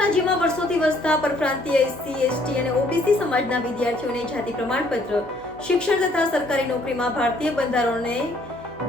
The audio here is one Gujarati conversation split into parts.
રાજ્યમાં વર્ષોથી વસતા પરપ્રાંતીય એસસી, એસટી અને ઓબીસી સમાજના વિદ્યાર્થીઓને જાતિ પ્રમાણપત્ર, શિક્ષણ તથા સરકારી નોકરીમાં ભારતીય બંધારણને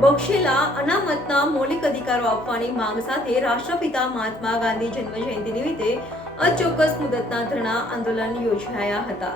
બક્ષેલા અનામતના મૌલિક અધિકારો આપવાની માંગ સાથે રાષ્ટ્રપિતા મહાત્મા ગાંધી જન્મ જયંતિ નિમિત્તે અચોક્કસ મુદતના ધરણા આંદોલન યોજાયા હતા.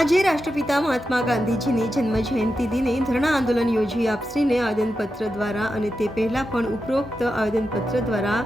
આજે રાષ્ટ્રપિતા મહાત્મા ગાંધીજીની જન્મ જયંતિ દિને ધરણા આંદોલન યોજી આપશ્રીને આવેદનપત્ર દ્વારા અને તે પહેલા પણ ઉપરોક્ત આવેદનપત્ર દ્વારા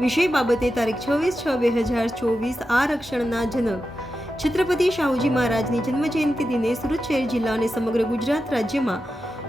વિષય બાબતે તારીખ છવ્વીસ છ બે હજાર ચોવીસ આ રક્ષણના જનક. છત્રપતિ શાહુજી મહારાજની જન્મજયંતિ દિને સુરત શહેર જિલ્લા અને સમગ્ર ગુજરાત રાજ્યમાં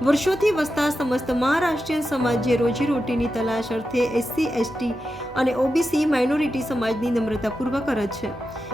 વર્ષોથી વસતા સમસ્ત મહારાષ્ટ્રીયન સમાજ રોજીરોટીની તલાશ અર્થે એસસી, એસટી અને ઓબીસી માઇનોરિટી સમાજની નમ્રતાપૂર્વક અરજ છે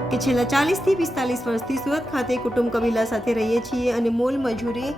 કે છેલ્લા ચાલીસથી પિસ્તાલીસ વર્ષથી સુરત ખાતે કુટુંબ કબીલા સાથે રહીએ છીએ અને મોલ મજૂરી,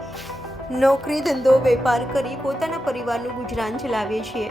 નોકરી, ધંધો, વેપાર કરી પોતાના પરિવારનું ગુજરાન ચલાવીએ છીએ.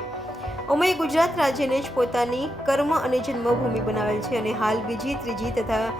અમે ગુજરાત રાજ્યને જ પોતાની કર્મ અને જન્મભૂમિ બનાવેલ છે અને હાલ બીજી, ત્રીજી તથા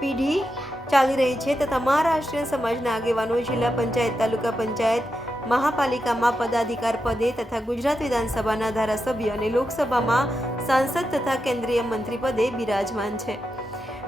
પેઢી ચાલી રહી છે તથા મહારાષ્ટ્રીયન સમાજના આગેવાનો જિલ્લા પંચાયત, તાલુકા પંચાયત, મહાપાલિકામાં પદાધિકાર પદે તથા ગુજરાત વિધાનસભાના ધારાસભ્ય અને લોકસભામાં સાંસદ તથા કેન્દ્રીય મંત્રી પદે બિરાજમાન છે.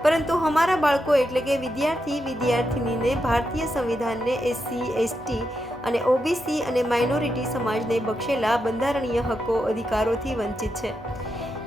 પરંતુ અમારા બાળકો એટલે કે વિદ્યાર્થી વિદ્યાર્થિનીને ભારતીય સંવિધાનને એસસી, એસટી અને ઓબીસી અને માઇનોરિટી સમાજને બક્ષેલા બંધારણીય હકો અધિકારોથી વંચિત છે.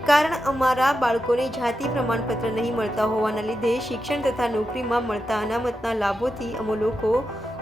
કારણ અમારા બાળકોને જાતિ પ્રમાણપત્ર નહીં મળતા હોવાના લીધે શિક્ષણ તથા નોકરીમાં મળતા અનામતના લાભોથી અમે લોકો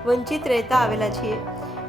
વંચિત રહેતા આવેલા છીએ.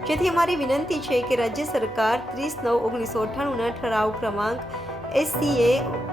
જેથી અમારી વિનંતી છે કે રાજ્ય સરકાર ત્રીસ નવ ઓગણીસો અઠ્ઠાણુંના ઠરાવ ક્રમાંક એસસીએ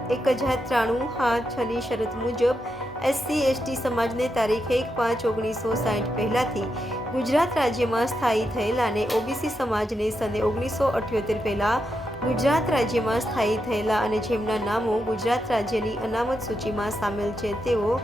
એક હજાર ત્રાણું હા છની શરત મુજબ એસસી, એસટી સમાજને તારીખ એક પાંચ ઓગણીસો સાઠ પહેલાંથી ગુજરાત રાજ્યમાં સ્થાયી થયેલા અને ઓબીસી સમાજને સને ઓગણીસો અઠ્યોતેર પહેલાં ગુજરાત રાજ્યમાં સ્થાયી થયેલા અને જેમના નામો ગુજરાત રાજ્યની અનામત સૂચિમાં સામેલ છે, તેઓ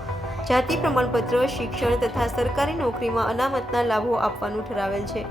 જાતિ પ્રમાણપત્ર, શિક્ષણ તથા સરકારી નોકરીમાં અનામતના લાભો આપવાનું ઠરાવેલ છે.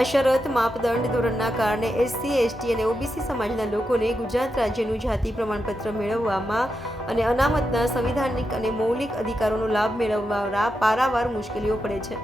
આ શરત માપદંડ ધોરણના કારણે એસસી, એસટી અને ઓબીસી સમાજના લોકોને ગુજરાત રાજ્યનું જાતિ પ્રમાણપત્ર મેળવવામાં અને અનામતના સંવિધાનિક અને મૌલિક અધિકારોનો લાભ મેળવવા પારાવાર મુશ્કેલીઓ પડે છે.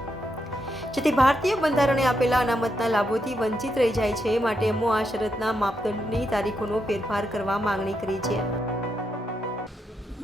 જેથી ભારતીય બંધારણે આપેલા અનામતના લાભોથી વંચિત રહી જાય છે માટે અમો આ શરતના માપદંડની તારીખોનો ફેરફાર કરવા માંગણી કરી છે.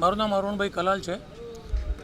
મારું નામ અરુણભાઈ કલાલ છે.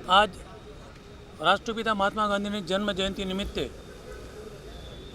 આજ રાષ્ટ્રપિતા મહાત્મા ગાંધીની જન્મ જયંતિ નિમિત્તે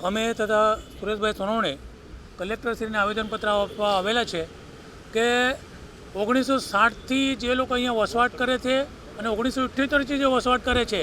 અમે તથા સુરેશભાઈ સોનવણે કલેક્ટરશ્રીને આવેદનપત્ર આપવા આવેલા છે કે ઓગણીસો સાઠથી જે લોકો અહીંયા વસવાટ કરે છે અને ઓગણીસો ઇઠ્યોતેરથી જે વસવાટ કરે છે,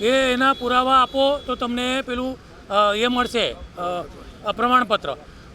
એ એના પુરાવા આપો તો તમને પેલું એ મળશે પ્રમાણપત્ર.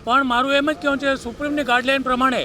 પણ મારું એમ જ કહેવું છે, સુપ્રીમની ગાઈડલાઇન પ્રમાણે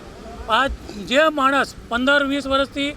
આ જે માણસ પંદર, વીસ વર્ષથી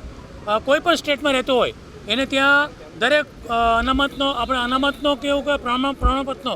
કોઈ પણ સ્ટેટમાં રહેતો હોય, એને ત્યાં દરેક અનામતનો, આપણે અનામતનો કે એવું કે પ્રમાણ પ્રમાણપત્રનો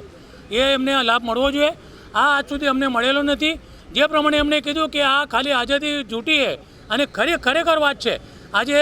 એ એમને લાભ મળવો જોઈએ. આ આજ સુધી અમને મળેલો નથી. જે પ્રમાણે અમને કીધું કે આ ખાલી આઝાદી જૂટી છે અને ખરી, ખરેખર વાત છે. આજે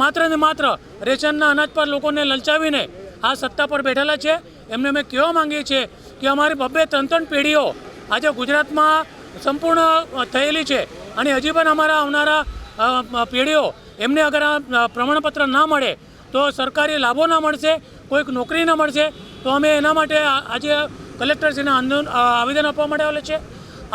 માત્ર ને માત્ર રેશનના અનાજ પર લોકોને લલચાવીને આ સત્તા પર બેઠેલા છે. એમને અમે કહેવા માંગીએ છીએ કે અમારી બબ્બે ત્રણ ત્રણ પેઢીઓ આજે ગુજરાતમાં સંપૂર્ણ થયેલી છે અને હજી પણ અમારા આવનારા પેઢીઓ એમને અગર આ પ્રમાણપત્ર ના મળે તો સરકારી લાભો ના મળશે, કોઈક નોકરી ના મળશે, તો અમે એના માટે આજે કલેક્ટરશ્રીને આંદોલન આવેદન આપવા માટે આવેલા છે.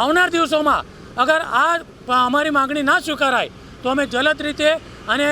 આવનાર દિવસોમાં અગર આ અમારી માગણી ના સ્વીકારાય, તો અમે જલદ રીતે અને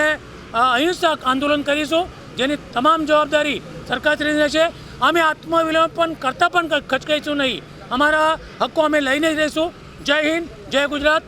અહિંસક આંદોલન કરીશું, જેની તમામ જવાબદારી સરકારશ્રીને છે. અમે આત્મવિલોપન કરતાં પણ ખચકાઈશું નહીં. અમારા હક્કો અમે લઈને જ રહીશું. જય હિન્દ, જય ગુજરાત.